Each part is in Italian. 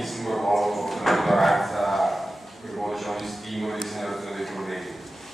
benissimo il ruolo della minoranza, il ruolo diciamo, di stimolo e di segnalazione dei problemi.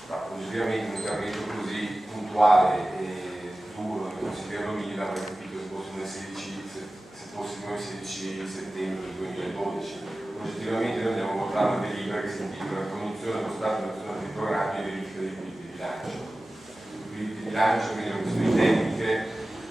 Ma oggettivamente un intervento così puntuale e duro del consigliere Romini l'avrei capito se fossimo il 16, se, fossimo il 16 settembre del 2012. Oggettivamente noi abbiamo votato una delibera che si intitola Cognizione dello Stato nazionale dei programmi e verifica dei equilibri di bilancio. I equilibri di bilancio, quindi le questioni tecniche,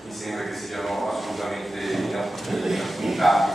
mi sembra che siano assolutamente inaffrontabili vi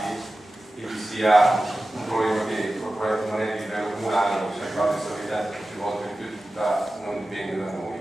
sia un problema che non è di livello comunale, non si è fatto tutte le volte ripetuta, non dipende da noi.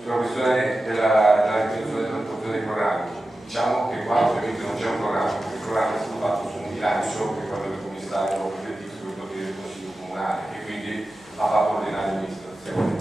Sulla questione della, della riflessione della produzione dei programmi, diciamo che qua ovviamente non c'è un programma, perché il programma è stato fatto su un bilancio che quello del commissario sul potere del Consiglio Comunale e quindi ha fatto ordinare l'amministrazione.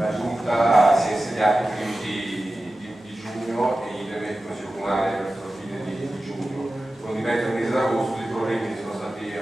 La giunta si è insediata i primi di, di, di giugno e idem il Consiglio Comunale verso la fine di, di giugno. Con di mezzo al mese d'agosto i problemi sono stati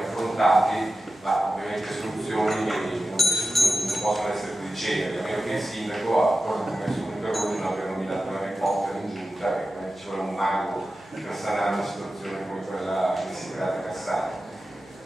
affrontati, ma ovviamente soluzioni non, possono essere così ceneri, a meno che il sindaco ha messo un errore non aver nominato una reporter in giunta, che ci vuole un mago per sanare una situazione come quella che si è creata a Cassano.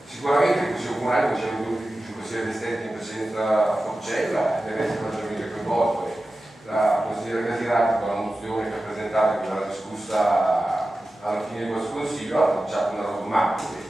Sicuramente il Consiglio Comunale c'è un il consigliere Destetti in precedenza a Forcella deve essere maggiormente coinvolto. La consigliera Casirati con la mozione che ha presentato, che verrà discussa alla fine di questo consiglio, ha lanciato una roadmap che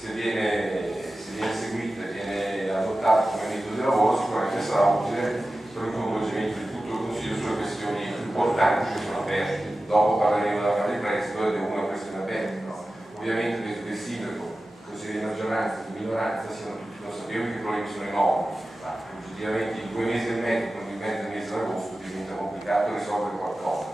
se viene, se viene seguita e viene adottata come metodo di lavoro sicuramente sarà utile per il coinvolgimento di tutto il consiglio sulle questioni importanti che sono aperte. Dopo parleremo della di Prestito ed è una questione aperta. No? Ovviamente penso che il sindaco, il consiglio di maggioranza e di minoranza siano tutti consapevoli che i problemi sono enormi, ma oggettivamente in due mesi e mezzo, mezzo del mese d'agosto, diventa complicato risolvere qualcosa.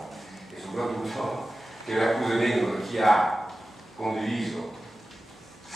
E soprattutto che le accuse vengono da chi ha condiviso,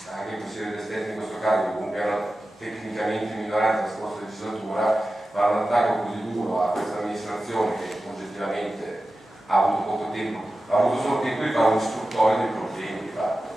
anche il consigliere dell'esterno in questo caso, che comunque era tecnicamente in minoranza la scorsa legislatura, fa un attacco così duro a questa amministrazione che oggettivamente ha avuto tempo, ha avuto solo tempo di fare un istruttore dei problemi di fatto.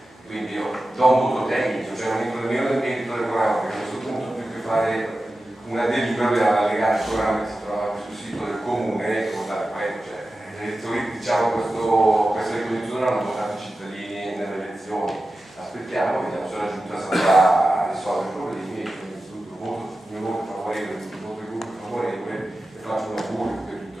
Quindi io do un voto tecnico, cioè non entro nemmeno nel merito del programma, perché a questo punto più che fare una delibera bisogna allegare il programma che si trova sul sito del comune e votare quello. Cioè, le elezioni, diciamo, questo, questa riposizione l'hanno votato i cittadini nelle elezioni. Aspettiamo, vediamo se la giunta saprà risolvere i problemi e il voto, il mio voto favorevole, il voto del gruppo è favorevole e faccio un augurio per tutto,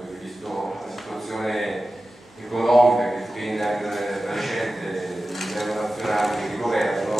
perché visto la situazione economica che dipende anche dalle, dalle scelte di livello nazionale che di governo,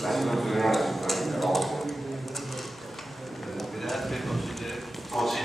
la situazione non è assolutamente rosa. Grazie consigliere,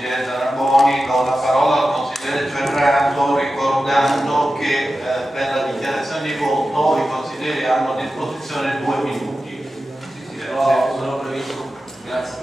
consigliere Zanarboni, do la parola al consigliere Ferrato ricordando che eh, per la dichiarazione di voto i consiglieri hanno a disposizione due minuti. Sì, sì, però sono previsto. Grazie.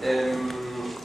Ehm,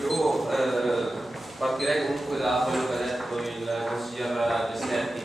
io eh, partirei comunque da quello che ha detto il consigliere Deserti.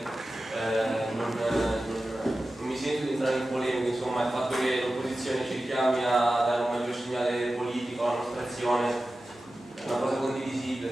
Eh, non, non, non mi sento di entrare in polemica, insomma, il fatto che l'opposizione ci richiami a dare un maggior segnale politico alla nostra azione è una cosa condivisibile,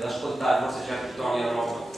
da ascoltare, forse certi toni erano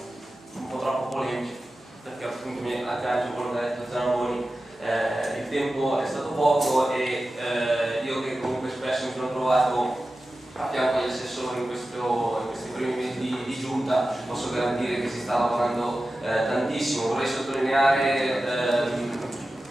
un po' troppo polemici, perché appunto mi aggancio quello che ha detto Zanoni, eh, il tempo è stato poco e eh, io che comunque spesso mi sono trovato a fianco agli assessori in, questo, in questi primi mesi di, di, giunta posso garantire che si sta lavorando eh, tantissimo. Vorrei sottolineare ehm,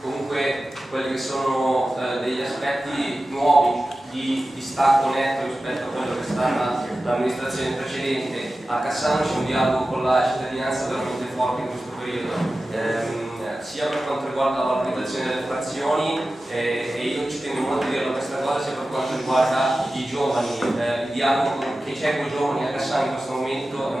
comunque quelli che sono eh, degli aspetti nuovi di, di stacco netto rispetto a quello che è stata l'amministrazione precedente. A Cassano c'è un dialogo con la cittadinanza veramente forte in questo periodo. Ehm, sia per quanto riguarda la valorizzazione delle frazioni eh, e io ci tengo molto a dirlo questa cosa sia per quanto riguarda i giovani eh, il dialogo che c'è con i giovani a Cassano in questo momento è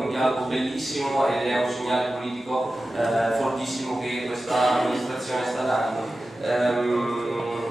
un dialogo bellissimo ed è un segnale politico eh, fortissimo che questa amministrazione sta dando ehm,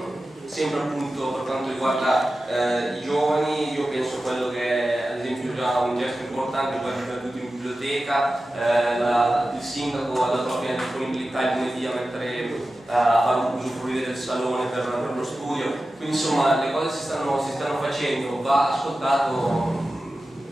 sempre appunto per quanto riguarda eh, i giovani io penso quello che è ad esempio già un gesto importante poi ripetuto in biblioteca eh, la, il sindaco ha dato la piena disponibilità il lunedì a mettere a usufruire del salone per, per, lo studio. Quindi insomma le cose si stanno, si stanno facendo va ascoltato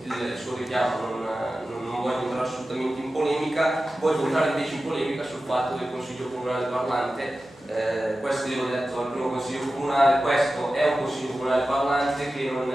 il, il suo richiamo non, non, non voglio entrare assolutamente in polemica voglio entrare invece in polemica sul fatto che il consiglio comunale parlante eh, questo io l'ho detto al primo consiglio comunale, questo è un consiglio comunale parlante che non,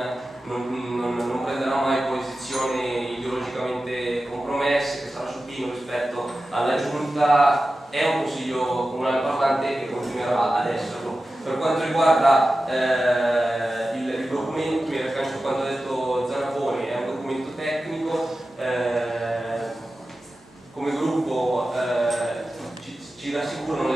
non, non, non prenderà mai posizioni ideologicamente compromesse, che sarà supino rispetto alla giunta,